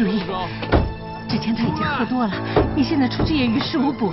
如意！之前他已经喝多了，你现在出去也于事无补。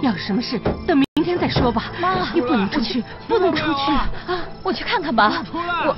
要什么事，等明天再说吧。妈你不能出去，不能出去啊！我去看看吧。出来！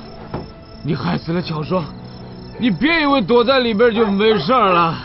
你害死了巧双，你别以为躲在里边就没事了。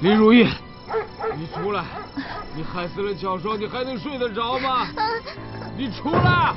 林如意，你出来！你害死了巧双，你还能睡得着吗？你出来！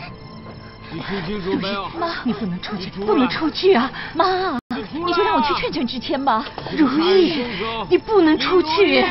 你听清楚没有？妈，你不能出去，不能出去啊！妈，你就让我去劝劝知谦吧。如意，你不能出去。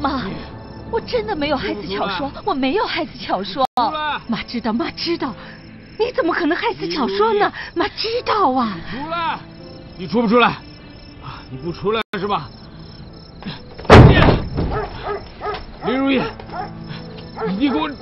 妈，我真的没有害死巧说，我没有害死巧说。妈知道，妈知道，你怎么可能害死巧说呢？妈知道啊！出来！你出不出来？啊，你不出来是吧？林如意，你给我出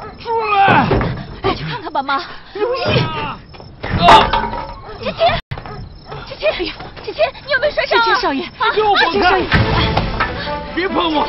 来！我去看看吧，妈。如意，啊！啊志谦，志谦，哎呀，志谦，你有没有摔伤啊？谦少爷，啊给我放开志谦少爷，别碰我！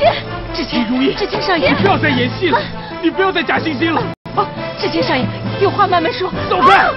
志谦，如意志谦少爷你，不要再演戏了，你不要再假惺惺了。啊，志谦少爷，有话慢慢说。走开！啊，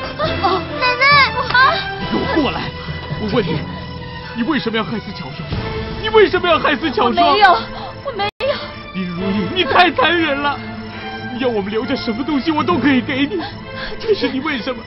奶奶，啊！你给我过来！我问你，你为什么要害死巧双？你为什么要害死巧双？我没有，我没有。林如意，你太残忍了！你要我们留下什么东西，我都可以给你。可是你为什么？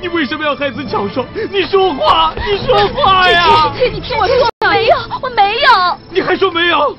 你为什么要害死巧双？你说话，你说话呀！志谦，你听我说，我没有，我没有。你还说没有？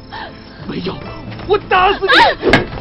没有，我打死你！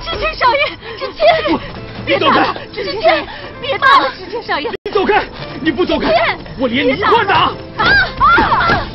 志谦少爷，志谦，我，你走开！志谦少爷，别打了，志谦少爷。你走开！你不走开，我连你一块打！啊啊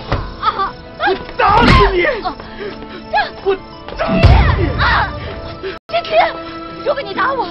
啊！我打死你！我打死你！啊！志谦，如果你打我，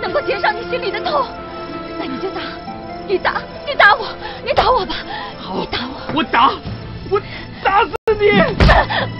能够减少你心里的痛，那你就打，你打，你打我，你打我吧，好你打我。我打，我打死你！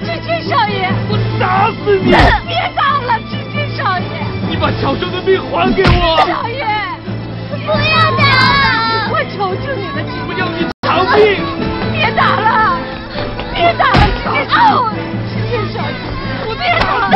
志谦少爷，我打死你！别打了，志谦少爷，你把巧生的命还给我！少爷，不要打！我求求你了，志我要你偿命！别打了，别打了，志谦少爷，我别打了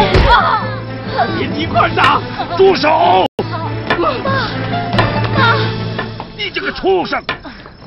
你一块打！住手！妈，妈，你这个畜生！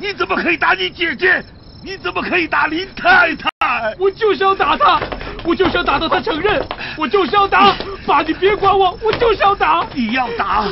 你怎么可以打你姐姐？你怎么可以打林太太？我就是要打他，我就是要打到他承认，我就是要打！爸，你别管我，我就是要打！你要打，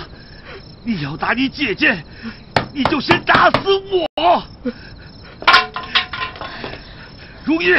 你要打你姐姐，你就先打死我！如意，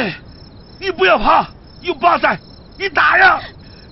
你不要怕，有爸在，你打呀！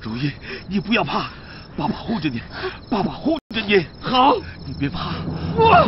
如意，你不要怕，爸爸护着你，爸爸护着你。好，你别怕。我。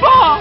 爸，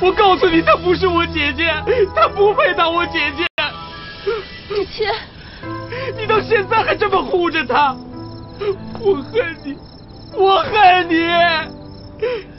我告诉你，她不是我姐姐，她不配当我姐姐。母亲，你到现在还这么护着她，我恨你，我恨你。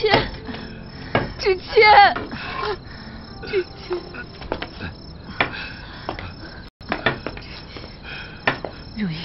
志谦，志谦，志谦，如意，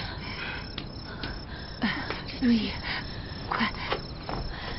如意，快，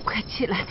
快起来，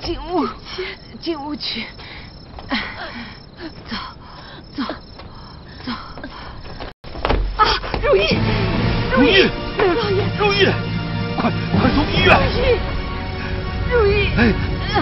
进屋，进屋去。走，走，走。啊，如意，如意，刘老爷，如意，快快送医院！如意，哎，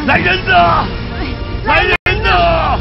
来人呐！来人呐！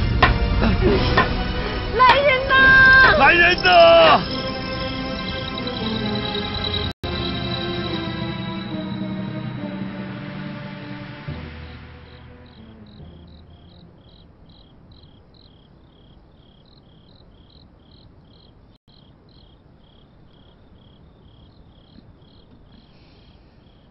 来人呐！来人呐！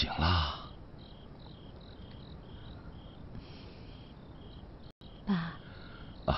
醒了，爸，啊，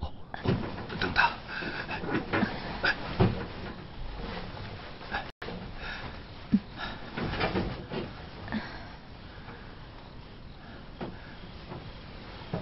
哦，等等，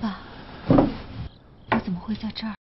爸，我怎么会在这儿？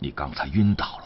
你刚才晕倒了，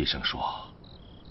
医生说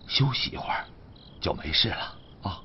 休息一会儿就没事了啊。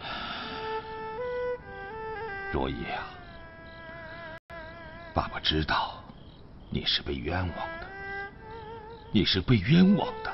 若依啊，爸爸知道你是被冤枉的，你是被冤枉的。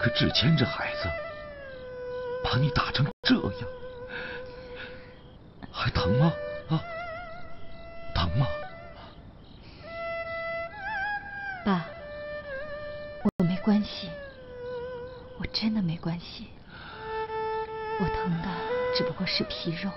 可志谦这孩子把你打成这样，还疼吗？啊，疼吗？爸，我没关系，我真的没关系。我疼的只不过是皮肉，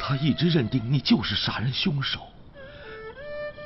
他一直认定你就是杀人凶手，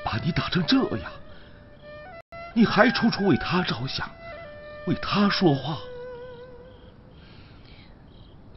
把你打成这样，你还处处为他着想，为他说话。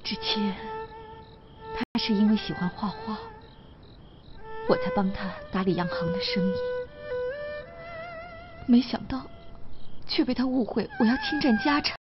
之前他是因为喜欢画画，我才帮他打理洋行的生意，没想到却被他误会我要侵占家产。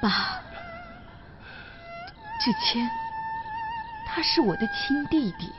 爸，之前他是我的亲弟弟，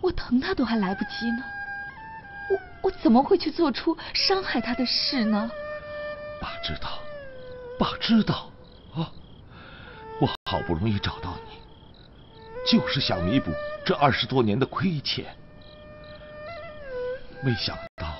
我疼他都还来不及呢，我我怎么会去做出伤害他的事呢？爸知道，爸知道啊！我好不容易找到你，就是想弥补这二十多年的亏欠，没想到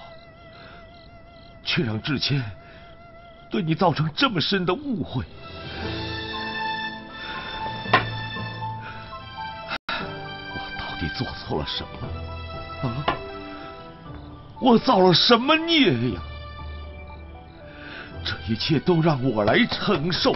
却让志谦对你造成这么深的误会。底做错了什么？啊！我造了什么孽呀？这一切都让我来承受，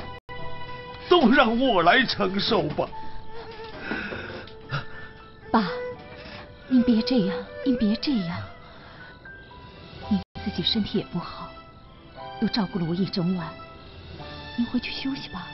都让我来承受吧。爸，您别这样，您别这样。您自己身体也不好，又照顾了我一整晚，您回去休息吧。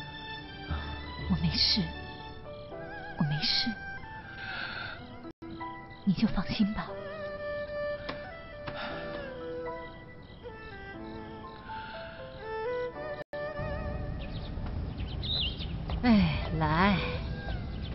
我没事，我没事，你就放心吧。哎，来，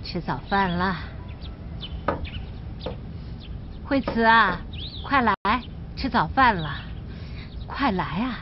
吃早饭了。惠慈啊，快来吃早饭了，快来啊！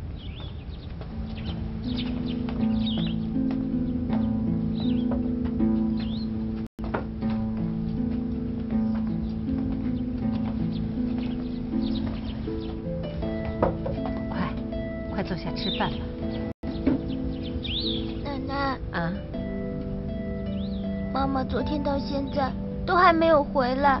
昨天到现在都还没有回来，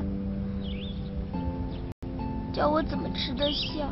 叫我怎么吃得下？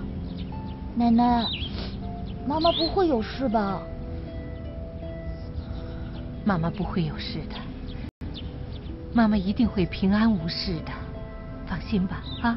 奶奶，妈妈不会有事吧？妈妈不会有事的，妈妈一定会平安无事的，放心吧，啊！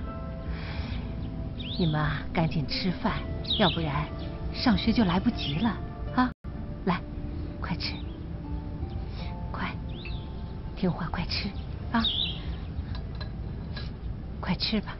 你们啊，赶紧吃饭，要不然上学就来不及了啊！来，快吃，快，听话，快吃啊！快吃吧，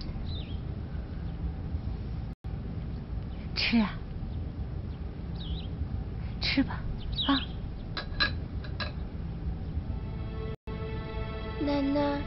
吃啊，吃吧，啊！奶奶，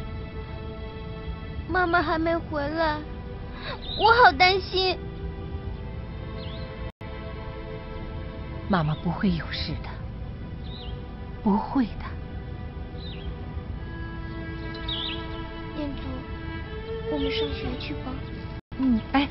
妈妈还没回来，我好担心。妈妈不会有事的，不会的。我们上学去吧。嗯，哎，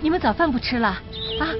你们早饭不吃了啊？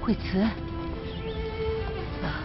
惠慈，啊，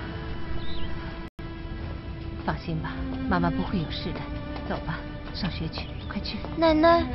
放心吧，妈妈不会有事的。走吧，上学去，快去。奶奶，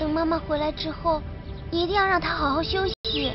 等妈妈回来之后，你一定要让她好好休息。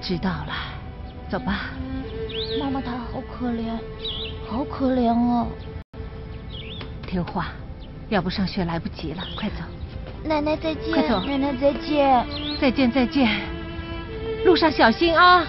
知道了，走吧。妈妈她好可怜，好可怜哦。听话，要不上学来不及了，快走。奶奶再见。快走。奶奶再见。再见再见，路上小心啊。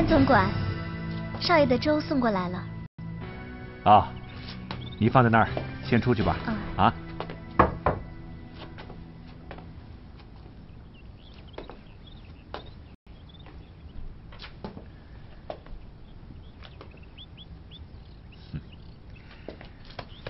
嗯。詹总管，少爷的粥送过来了。啊，你放在那儿，先出去吧。啊。啊。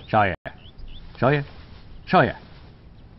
少爷，少爷，少爷，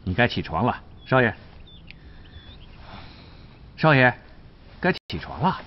你该起床了，少爷，少爷，该起床了。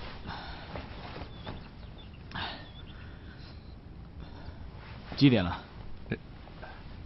几点了？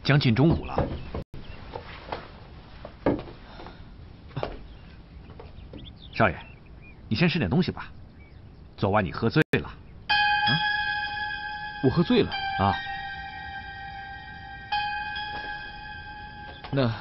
将近中午了。少爷，你先吃点东西吧。昨晚你喝醉了。啊？我喝醉了？啊。那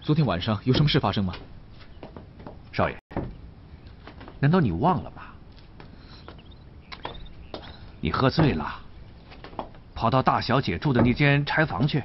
昨天晚上有什么事发生吗？少爷，难道你忘了吗？你喝醉了。跑到大小姐住的那间柴房去，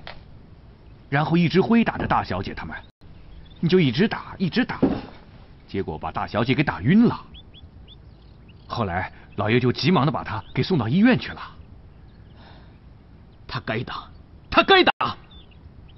然后一直挥打着大小姐他们，你就一直打，一直打，结果把大小姐给打晕了。后来老爷就急忙的把她给送到医院去了。他该打，他该打。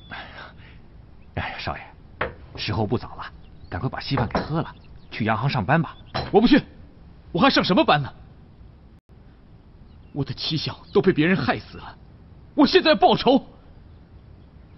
哎呀，哎，少爷，时候不早了，赶快把稀饭给喝了，去洋行上班吧。我不去，我还上什么班呢？我的妻小都被别人害死了，我现在报仇。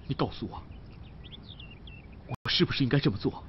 你告诉我，我是不是应该这么做？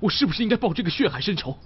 我是不是应该报这个血海深仇？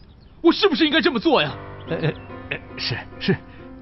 我是不是应该这么做呀？呃呃呃，是是，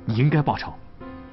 你应该报仇，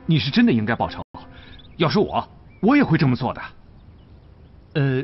你是真的应该报仇。要是我，我也会这么做的。呃，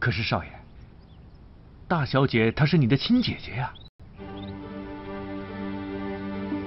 可是少爷，大小姐她是你的亲姐姐呀。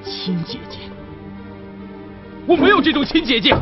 亲姐姐。我没有这种亲姐姐。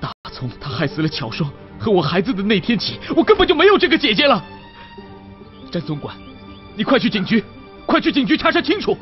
打从他害死了巧双和我孩子的那天起，我根本就没有这个姐姐了。詹总管，你快去警局，快去警局查查清楚。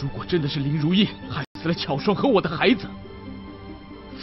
如果真的是林如意害死了巧双和我的孩子，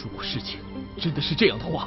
如果事情真的是这样的话，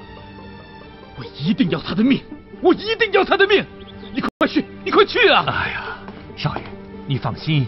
我一定要他的命，我一定要他的命！你快去，你快去啊！哎呀，少爷，你放心，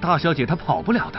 大小姐她跑不了的。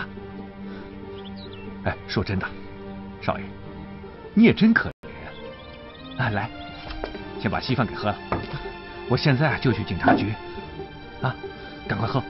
哎，说真的，少爷，你也真可怜。啊，来，先把稀饭给喝了，我现在就去警察局。啊，赶快喝。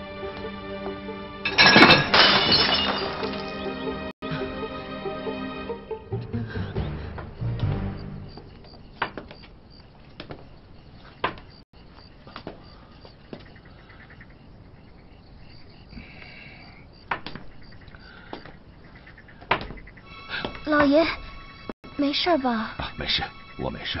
事吧？啊，没事，我没事。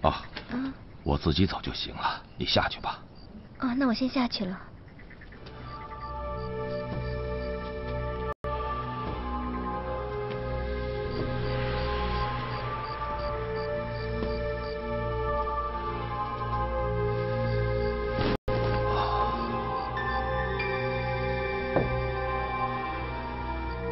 啊，啊我自己走就行了，你下去吧。啊，那我先下去了。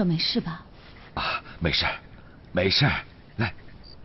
您说没事吧？啊，没事，没事，来，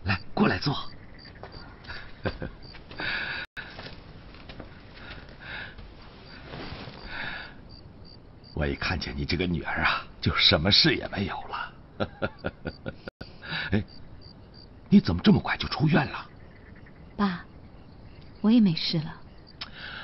来，过来坐。我一看见你这个女儿啊，就什么事也没有了。哎，你怎么这么快就出院了？爸，我也没事了。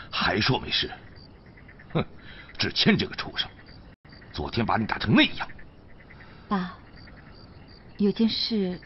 还说没事？哼，志谦这个畜生，昨天把你打成那样。爸，有件事，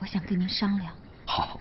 我想跟您商量。好，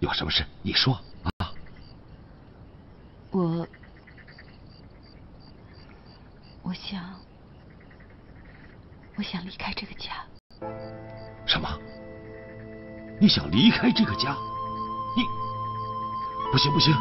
有什么事你说啊？我，我想，我想离开这个家。什么？你想离开这个家？你不行不行！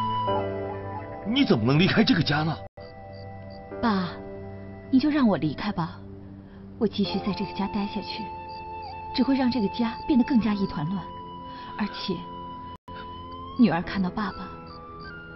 你怎么能离开这个家呢？爸，你就让我离开吧。我继续在这个家待下去，只会让这个家变得更加一团乱。而且，女儿看到爸爸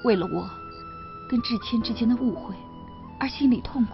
为了我跟志谦之间的误会而心里痛苦，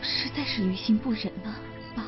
实在是于心不忍啊，爸。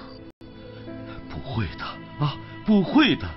不会的啊，不会的，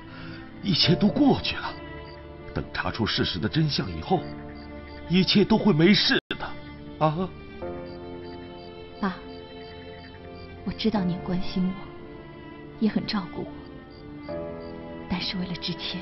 一切都过去了。等查出事实的真相以后，一切都会没事的啊。知道您关心我，也很照顾我，但是为了之前，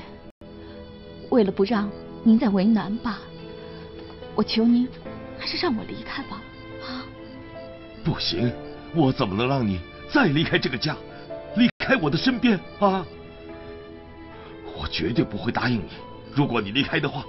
为了不让您再为难爸，我求您还是让我离开吧，啊！不行，我怎么能让你再离开这个家，离开我的身边啊？我绝对不会答应你。如果你离开的话，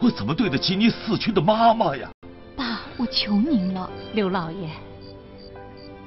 我怎么对得起你死去的妈妈呀？爸，我求您了，刘老爷，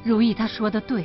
如意她说的对，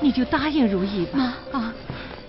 你就答应如意吧，啊，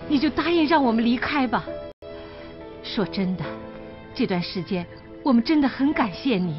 你就答应让我们离开吧。说真的，这段时间我们真的很感谢你，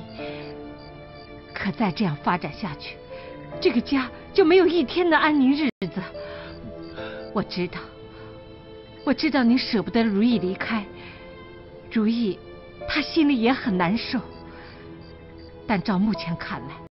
可再这样发展下去，这个家就没有一天的安宁日子。我知道，我知道你舍不得如意离开，如意她心里也很难受。但照目前看来，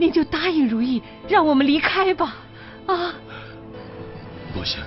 你就答应如意，让我们离开吧，啊！不行，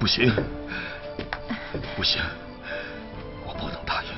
不行，不行，我不能答应，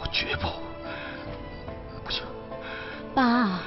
我绝不，不行，爸，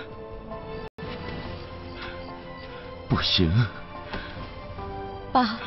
不行，爸，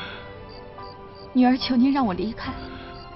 女儿求您让我离开，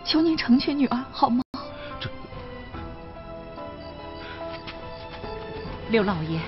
求您成全女儿好吗？刘老爷，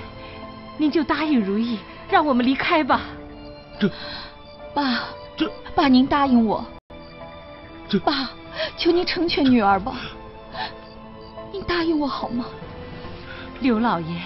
您就答应如意，让我们离开吧。这爸，这爸您答应我，这爸，求您成全女儿吧，您答应我好吗？刘老爷，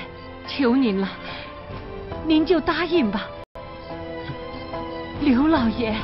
求您了，您就答应吧。刘老爷，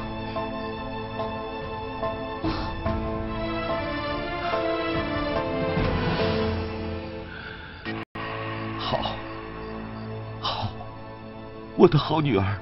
我的好女儿，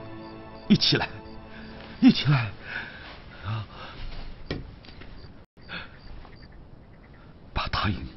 你起来，你起来，啊，爸答应你，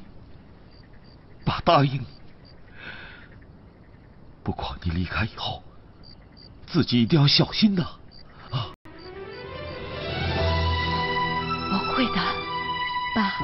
爸答应你，不过你离开以后，自己一定要小心呐，啊，我会的，爸。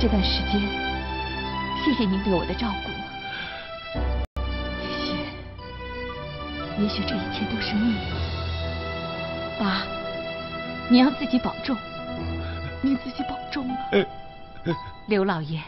这段时间，谢谢您对我的照顾。也许这一切都是命。爸，你要自己保重，你自己保重啊。刘老爷，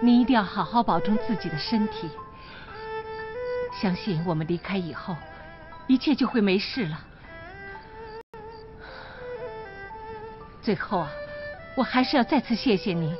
您一定要好好保重自己的身体。相信我们离开以后，一切就会没事了。最后啊，我还是要再次谢谢您，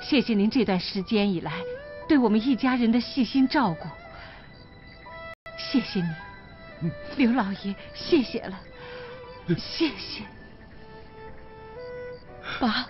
谢谢您这段时间以来对我们一家人的细心照顾，谢谢你，刘老爷，谢谢了，谢谢。爸，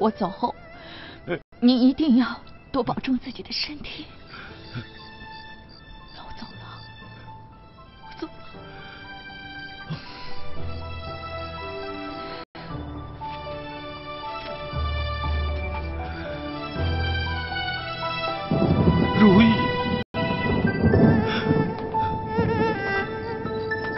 我走后，您一定要多保重自己的身体。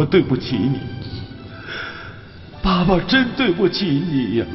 我对不起你，爸爸真对不起你呀。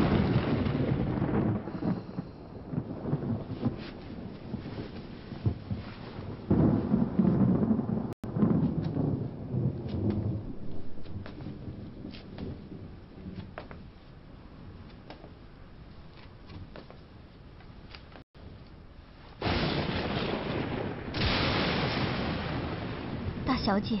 小姐，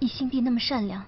你心地那么善良，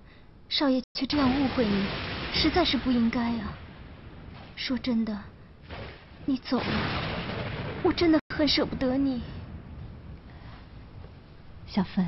少爷却这样误会你，实在是不应该啊。说真的，你走了，我真的很舍不得你。小芬，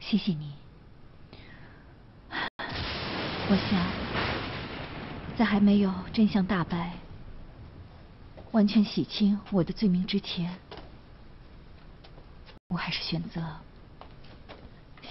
谢谢你。我想，在还没有真相大白、完全洗清我的罪名之前，我还是选择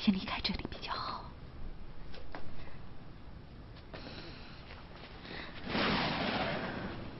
先离开这里比较好。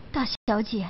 大小姐，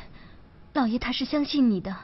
老爷他是相信你的，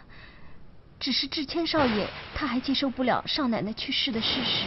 只是志谦少爷他还接受不了少奶奶去世的事实，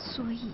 所以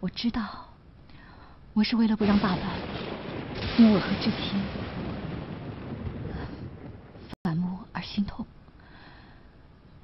我知道，我是为了不让爸爸因我和志谦反目而心痛。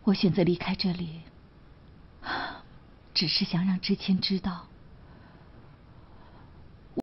我选择离开这里，只是想让知谦知道，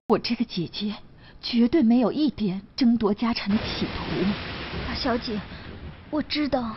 我这个姐姐绝对没有一点争夺家产的企图。大小姐，我知道。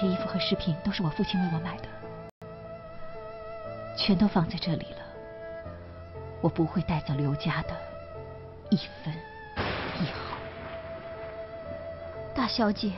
些衣服和饰品都是我父亲为我买的，全都放在这里了。我不会带走刘家的一分一毫。大小姐，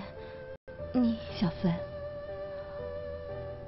你小芬，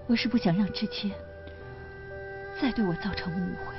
我是不想让之前再对我造成误会。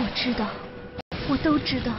我知道，我都知道。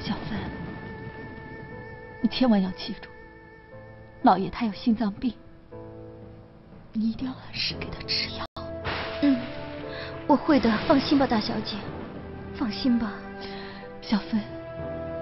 小芬，你千万要记住，老爷他有心脏病，你一定要按时给他吃药。嗯，我会的，放心吧，大小姐，放心吧。小芬，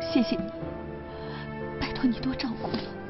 谢谢你，拜托你多照顾我。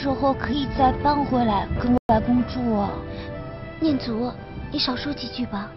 时候可以再搬回来跟外公住啊？念祖，你少说几句吧。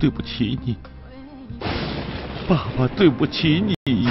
对不起你，爸爸对不起你。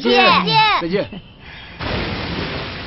见。再见。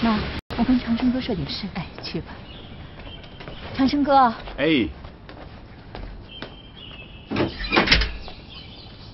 妈，我跟长生哥说点事。哎，去吧。长生哥，哎，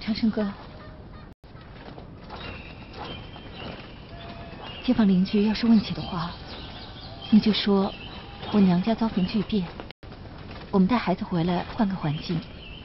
长生哥，街坊邻居要是问起的话，你就说我娘家遭逢巨变，我们带孩子回来换个环境，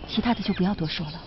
其他的就不要多说了。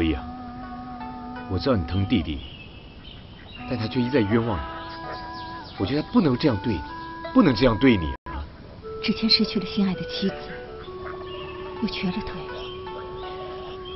如意啊，我知道你疼弟弟，但他却一再冤枉你。我觉得他不能这样对你，不能这样对你啊！之前失去了心爱的妻子，又瘸了腿，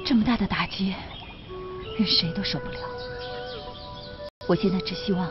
这么大的打击，任谁都受不了。我现在只希望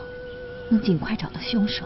能尽快找到凶手。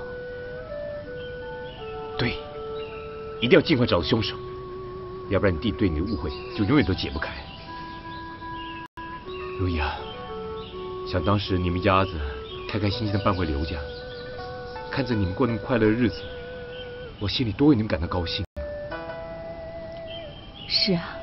对，一定要尽快找到凶手，要不然你弟对你的误会就永远都解不开。如意啊，想当时你们一家子开开心心的搬回刘家，看着你们过那么快乐的日子，我心里多为你们感到高兴。是啊，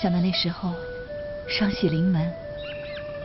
想到那时候双喜临门，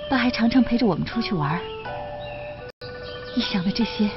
爸还常常陪着我们出去玩，一想到这些，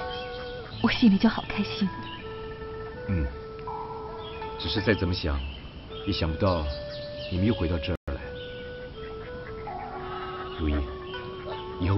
我心里就好开心。嗯，只是再怎么想，也想不到你们又回到这儿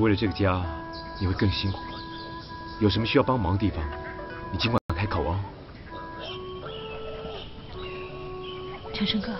为了这个家，你会更辛苦。有什么需要帮忙的地方，你尽管开口哦。长生哥，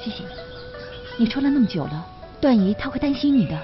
谢谢你。你出来那么久了，段姨她会担心你的，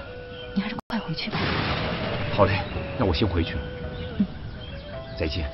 你还是快回去吧。好嘞，那我先回去了。再见。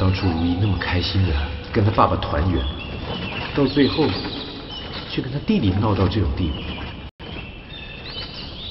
当初如意那么开心的跟他爸爸团圆，到最后却跟他弟弟闹到这种地步。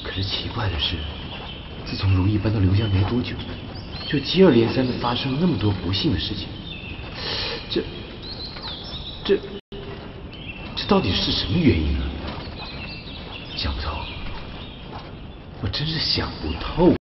可是奇怪的是，自从如意搬到刘家没多久，就接二连三的发生了那么多不幸的事情。这、这、这到底是什么原因呢？想不透，我真是想不透。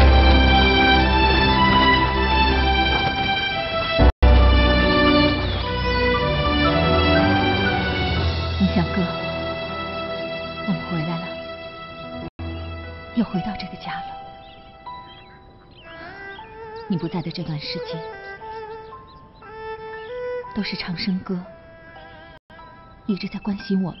一直在关心我们，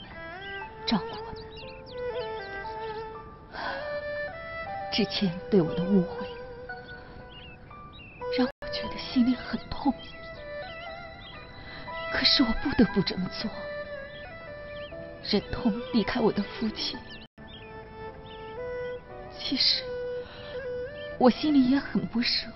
照顾我们。之前对我的误会，让我觉得心里很痛。可是我不得不这么做，忍痛离开我的父亲。其实我心里也很不舍，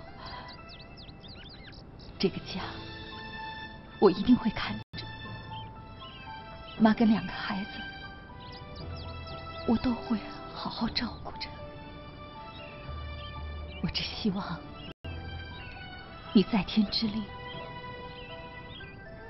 这个家我一定会看，妈跟两个孩子我都会好好照顾着。我只希望你在天之灵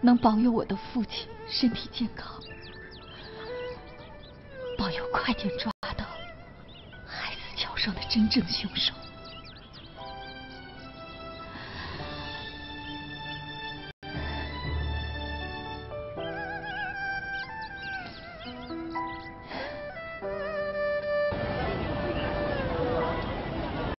能保佑我的父亲身体健康，保佑快点抓。上的真正凶手。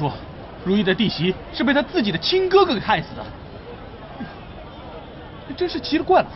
说，如意的弟媳是被他自己的亲哥哥给害死的。真是奇了怪了，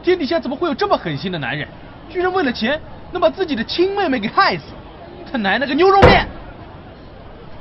天底下怎么会有这么狠心的男人？居然为了钱能把自己的亲妹妹给害死，他奶奶个牛肉面！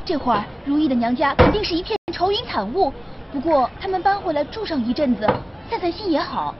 这会儿如意的娘家肯定是一片愁云惨雾，不过他们搬回来住上一阵子，散散心也好。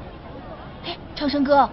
哎，长生哥，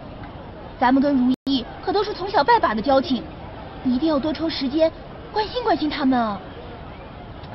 咱们跟如意可都是从小拜把的交情，你一定要多抽时间关心关心他们啊！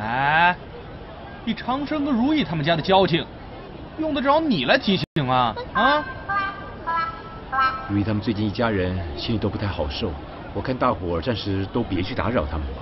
哎，以长生跟如意他们家的交情，用得着你来提醒吗？啊？如意他们最近一家人心里都不太好受，我看大伙儿暂时都别去打扰他们吧。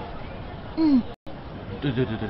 嗯，对对对对对，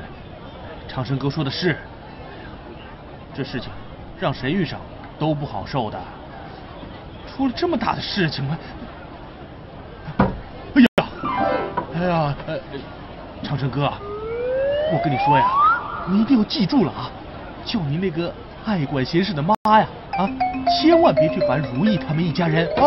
长生哥说的是，这事情让谁遇上都不好受的。出了这么大的事情吗？哎呀，哎呀，呃，长生哥，我跟你说呀，你一定要记住了啊，叫你那个爱管闲事的妈呀。啊，千万别去烦如意他们一家人啊！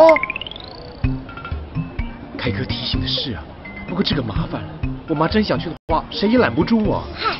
凯哥提醒的是啊，不过这个麻烦了，我妈真想去的话，谁也拦不住啊。嗨，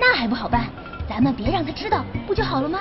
那还不好办，咱们别让她知道，不就好了吗？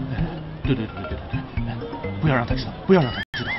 对对对对对对，不要让她知道，不要让她知道。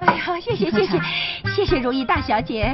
哎呀，谢谢谢谢谢谢如意大小姐。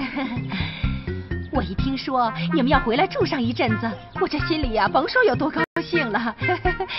我一听说你们要回来住上一阵子，我这心里呀，甭说有多高兴了。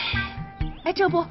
哎，这不，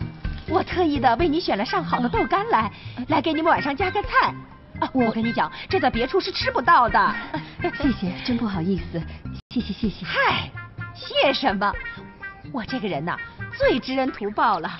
我特意的为你选了上好的豆干来，来给你们晚上加个菜。啊，我跟你讲，这在别处是吃不到的。谢谢，真不好意思，谢谢谢谢。嗨，谢什么？我这个人呐，最知恩图报了。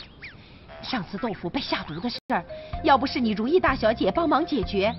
上次豆腐被下毒的事儿，要不是你如意大小姐帮忙解决，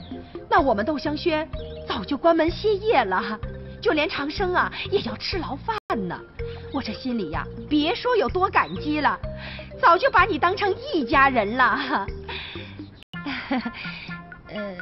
那我们窦香轩早就关门歇业了，就连长生啊也要吃牢饭呢。我这心里呀，别说有多感激了，早就把你当成一家人了。呃，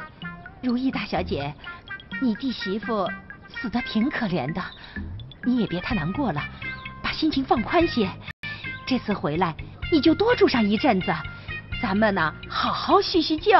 如意大小姐，你弟媳妇死的挺可怜的，你也别太难过了，把心情放宽些。这次回来你就多住上一阵子，咱们呢好好叙叙旧。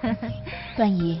段姨，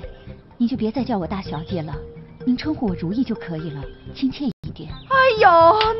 您就别再叫我大小姐了，您称呼我如意就可以了，亲切一点。哎呦，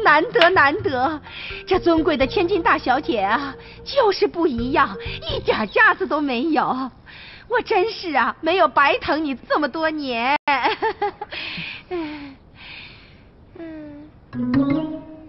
难得难得，这尊贵的千金大小姐啊，就是不一样，一点架子都没有。我真是啊，没有白疼你这么多年。嗯，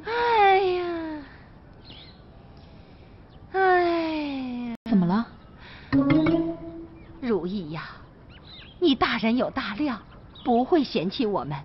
哎呀，哎你大人有大量，不会嫌弃我们。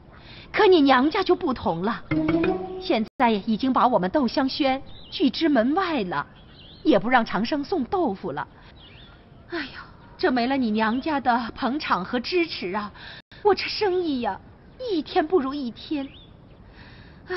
可你娘家就不同了，现在已经把我们窦香轩拒之门外了，也不让长生送豆腐了。哎呦！这没了你娘家的捧场和支持啊，我这生意呀，一天不如一天。哎，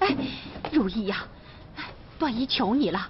哎，如意呀，段姨求你了，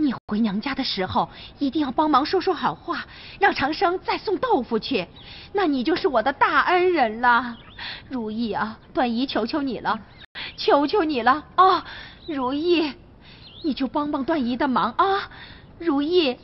你回娘家的时候一定要帮忙说说好话，让长生再送豆腐去，那你就是我的大恩人了。如意啊，段姨求求你了，求求你了啊，如意，你就帮帮段姨的忙啊，如意。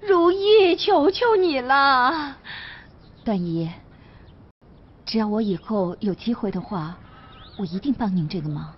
如意，求求你了，段姨。只要我以后有机会的话，我一定帮您这个忙。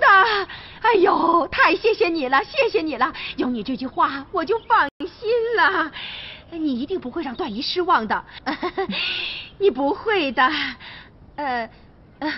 真的？哎呦，太谢谢你了，谢谢你了！有你这句话，我就放心了。你一定不会让段姨失望的，你不会的。呃，呃。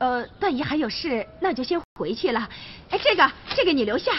呃，段姨还有事，那就先回去了。哎，这个，这个你留下，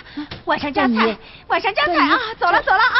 晚上加菜，晚上加菜啊！走了，走了啊！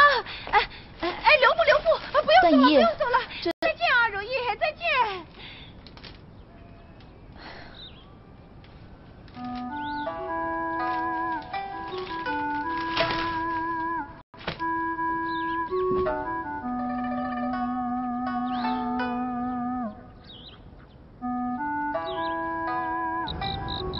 哎，哎，留步，留步，不用走了，不用走了，再见啊，如意，再见。うん。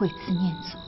惠慈念祖，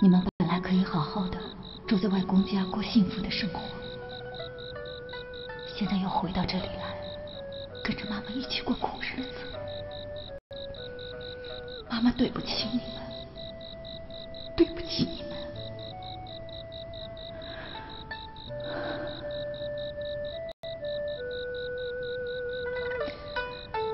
你们本来可以好好的住在外公家过幸福的生活，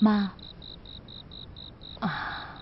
妈，啊，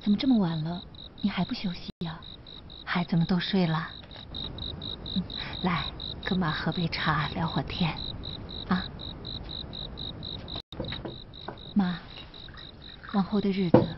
怎么这么晚了，你还不休息呀？孩子们都睡了，来跟妈喝杯茶，聊会天，啊？妈，往后的日子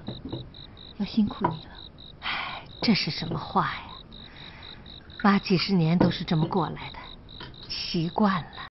要辛苦你了。哎，这是什么话呀？妈几十年都是这么过来的，习惯了。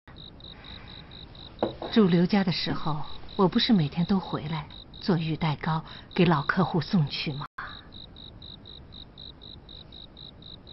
住刘家的时候。我不是每天都回来做玉带糕给老客户送去吗？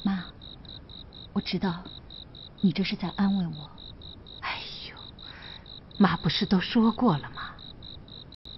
妈，我知道，你这是在安慰我。哎呦，妈不是都说过了吗？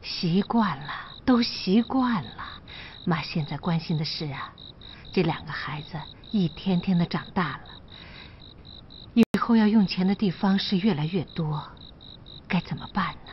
习惯了，都习惯了。妈现在关心的是啊，这两个孩子一天天的长大了，以后要用钱的地方是越来越多，该怎么办呢？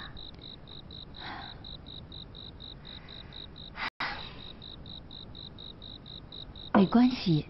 没关系，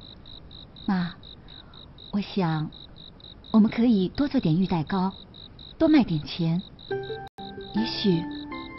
妈，我想我们可以多做点玉带糕，多卖点钱，也许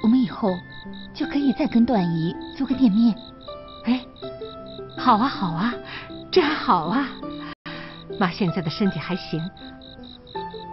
我们以后就可以再跟段姨租个店面。哎，好啊好啊，这还好啊！妈现在的身体还行，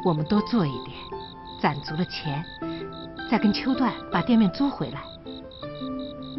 我们多做一点，攒足了钱，再跟秋段把店面租回来。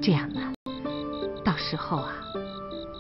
这样呢，到时候啊。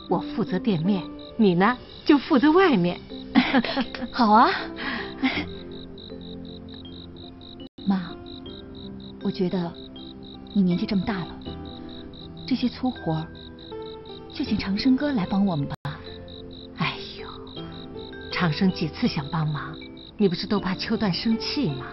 我负责店面，你呢就负责外面。好啊，妈，我觉得你年纪这么大了，这些粗活就请长生哥来帮我们吧。哎呦，长生几次想帮忙，你不是都怕秋段生气吗？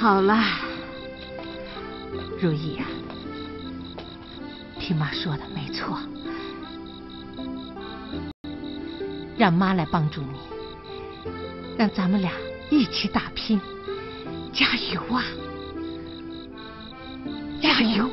好了。如意呀，听妈说的没错，让妈来帮助你，让咱们俩一起打拼，加油啊！加油，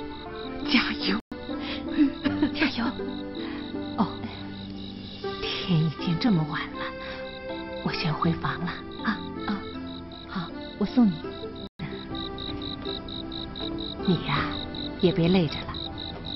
别累着了，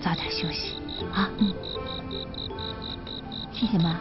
早点休息啊。嗯，谢谢妈。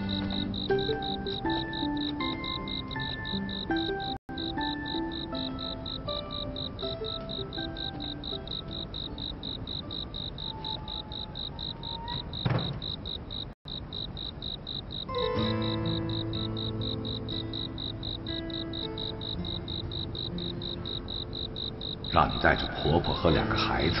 让你带着婆婆和两个孩子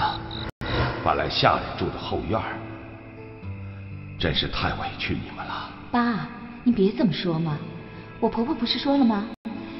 搬来下人住的后院，真是太委屈你们了。爸，您别这么说嘛，我婆婆不是说了吗？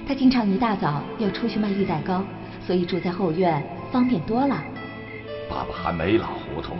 她经常一大早要出去卖玉带糕，所以住在后院方便多了。爸爸还没老糊涂，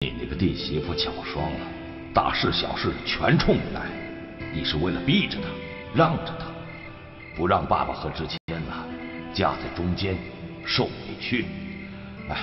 你那个弟媳妇巧双了，大事小事全冲你来，你是为了避着她，让着她，不让爸爸和之前呢。夹在中间受委屈，哎，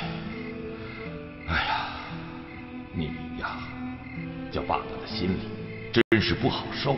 哎呀，你呀，叫爸爸的心里真是不好受。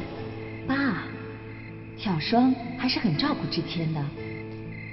爸，巧双还是很照顾志谦的。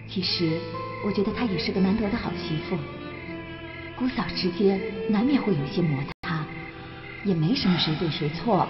其实我觉得她也是个难得的好媳妇。姑嫂之间难免会有些摩擦，也没什么谁对谁错。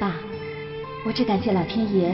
爸，我只感谢老天爷，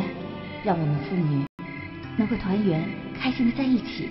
让我们父女。能够团圆，开心的在一起，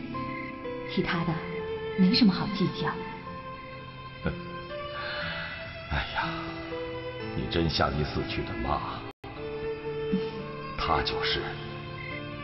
其他的没什么好计较。哎呀，你真像你死去的妈，她就是，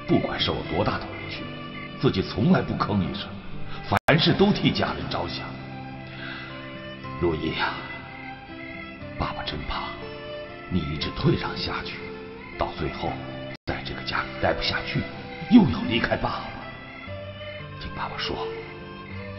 不管受了多大的委屈，自己从来不吭一声，凡事都替家人着想。如意呀，爸爸真怕你一直退让下去，到最后在这个家里待不下去。又要离开爸爸，听爸爸说，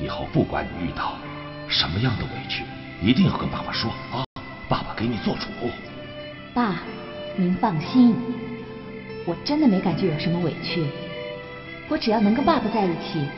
以后不管你遇到什么样的委屈，一定要跟爸爸说啊，爸爸给你做主。爸，您放心，我真的没感觉有什么委屈，我只要能跟爸爸在一起，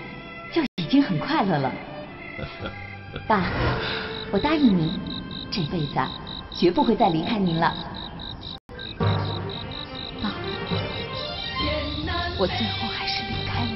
就已经很快乐了。爸，我答应您，这辈子绝不会再离开您了。我最后还是离开了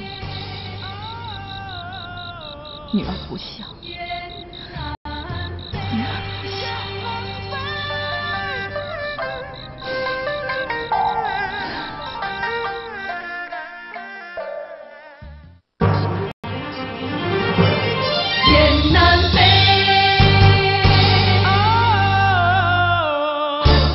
你，女儿不孝。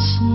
much.